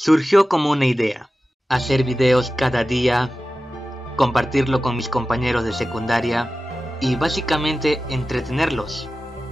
Surgió como una idea, hacer videos cada día, compartirlo con mis compañeros de secundaria y básicamente entretenerlos,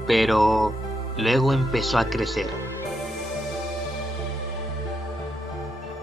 pero luego empezó a crecer.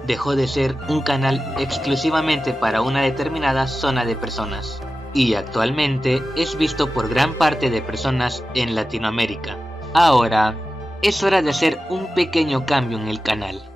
Dejó de ser un canal exclusivamente para una determinada zona de personas y actualmente es visto por gran parte de personas en Latinoamérica. Ahora, es hora de hacer un pequeño cambio en el canal.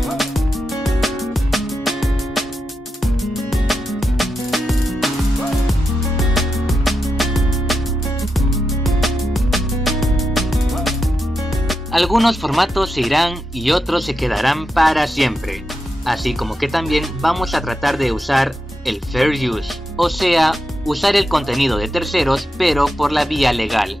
Algunos formatos se irán y otros se quedarán para siempre. Así como que también vamos a tratar de usar el fair use, o sea, usar el contenido de terceros pero por la vía legal.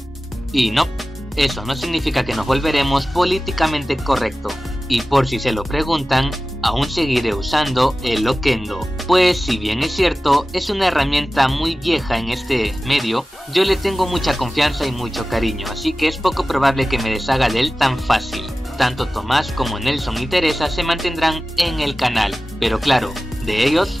Y no, eso no significa que nos volveremos políticamente correcto. Y por si se lo preguntan, aún seguiré usando el Loquendo, pues si bien es cierto, es una herramienta muy vieja en este medio, yo le tengo mucha confianza y mucho cariño, así que es poco probable que me deshaga de él tan fácil. Tanto Tomás como Nelson y Teresa se mantendrán en el canal, pero claro, de ellos,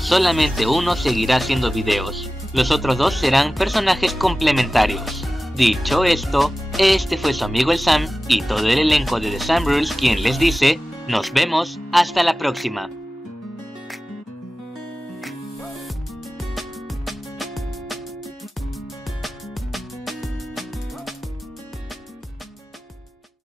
solamente uno seguirá haciendo videos. Los otros dos serán personajes complementarios. Dicho esto, este fue su amigo el Sam y todo el elenco de The Sam Rules quien les dice nos vemos hasta la próxima.